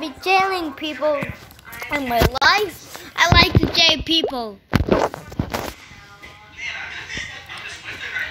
be jailing people in my life. I like to jail people.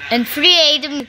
And free them.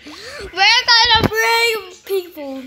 We're gonna bring people.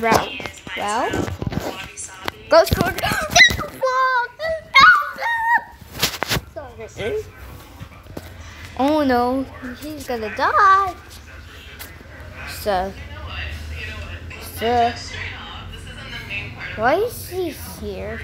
Well, well. Go score. Oh no, he's gonna die. So, so, why is he here?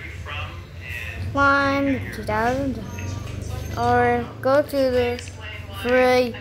Climb 2000 or go to the free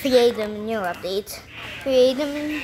free admin new update. Free admin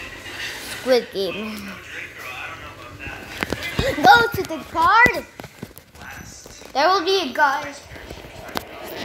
Squid Game. Go to the guard. There will be a guard.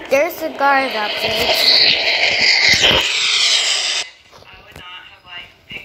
There's a guard update.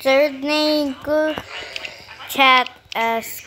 Third chat as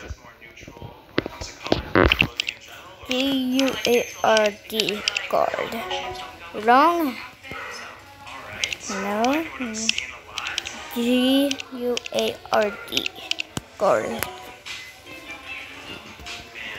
G U A R D guard. Wrong? No. G U A R D guard.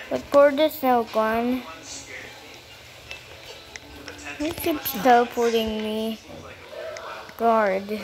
But guard is now gone. You keep teleporting me. Guard.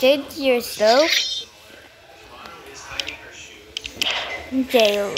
Did yourself? Jail.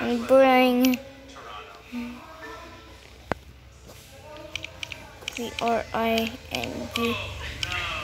And bring the B R I N G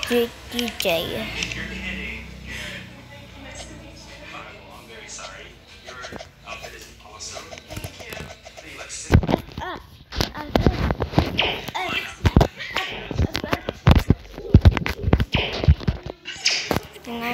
J D J.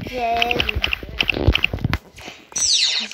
Jail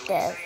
death.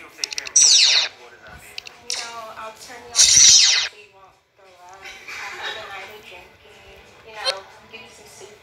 I'll turn you on so you won't go out after the night of drinking. You know, give you some soup.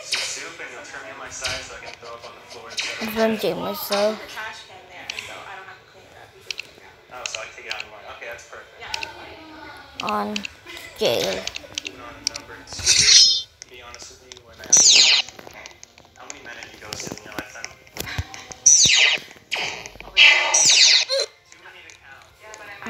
Some soup and you'll turn me on my side so I can throw up on the floor instead of. Avenging myself. Trash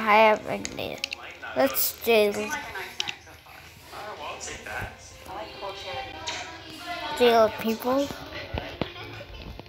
I like cold cherry. Jail people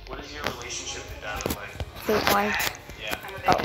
What is your relationship to dad look like? who want. Yeah. A Oh.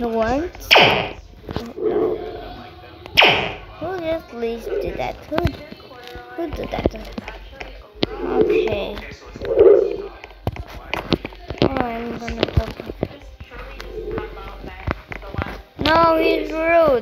The one? Who just please did that? Who, who did that? Okay.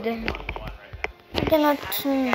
Right I cannot. Hmm.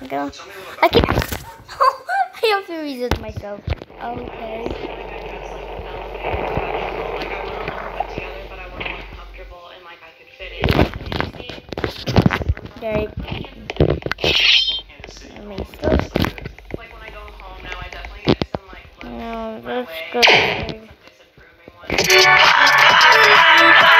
I cannot. I can't. I have to reset myself. Okay.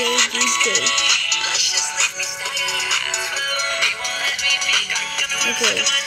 J's day. Okay.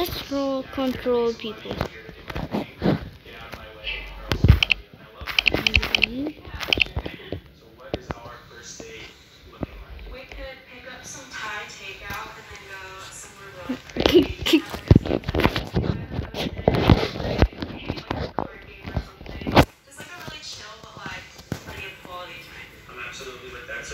Let's roll control people.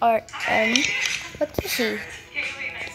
or um, what is he?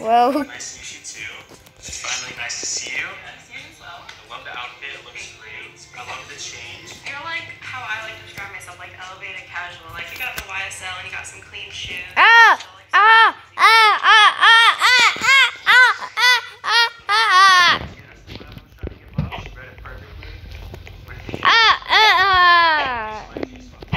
Well. Nice to meet you too. It's finally nice to see you. I love the outfit. It looks great. I love the change. You're like how I like to describe myself, like elevated casual. Like you got the YSL and you got some clean shoes. Ah! Ah! Ah! Ah! Ah!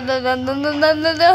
나나나나나나나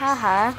Haha.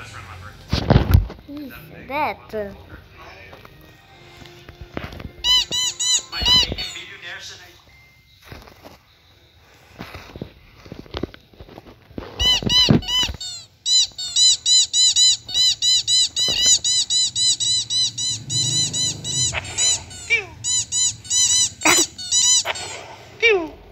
That.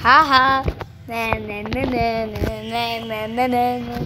Haha. Na na na na na na na na na na.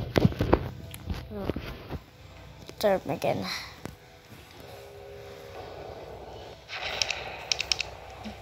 Start again.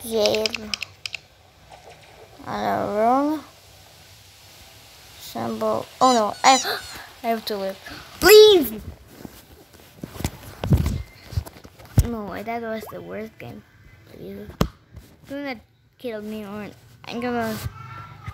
Game. Jail. Alarm. Symbol. Oh no, I I have to live. Please. No, that was the worst game. Please. Do not kill me or I'm gonna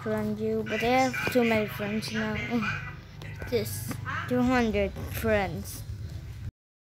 friend you, but I have too many friends now. Just 200 friends.